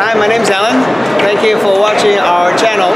Hi, my name is Alan. Thank you for watching our channel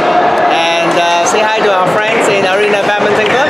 and uh, say hi to our friends in Arena Badminton Club.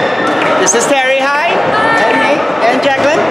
This is Terry. Hi. And Nick and Jacqueline.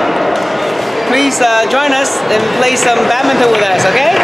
Please uh, join us and play some badminton with us, okay?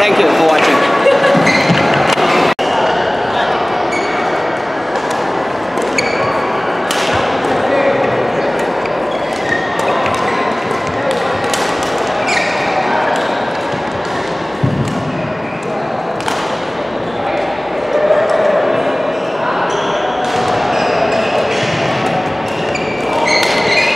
Thank you for watching.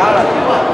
cara.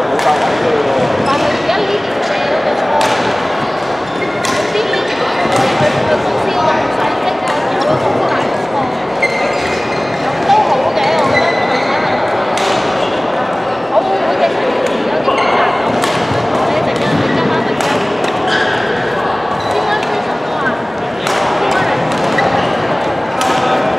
就冇收費。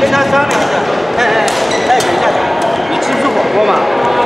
跟他商量一下。哎哎哎，等一下，你吃不吃火锅嘛？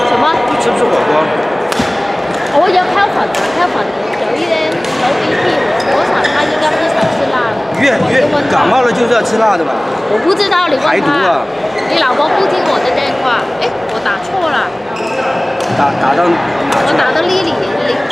什么？你吃不吃火锅？我有挑粉的，挑粉有一点流鼻涕，我想他应该不想吃辣的。越越感冒了就是要吃辣的吧？我不知道，你问排毒他。啊你老婆不听我的电话，哎，我打错了，打打到？我打到丽丽另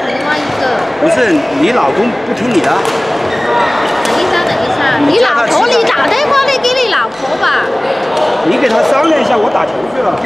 另外一个。不是你老公不听你的，等一下，等一下，你你老婆，你打电话你给你老婆吧。你给他商量一下，我打球去了。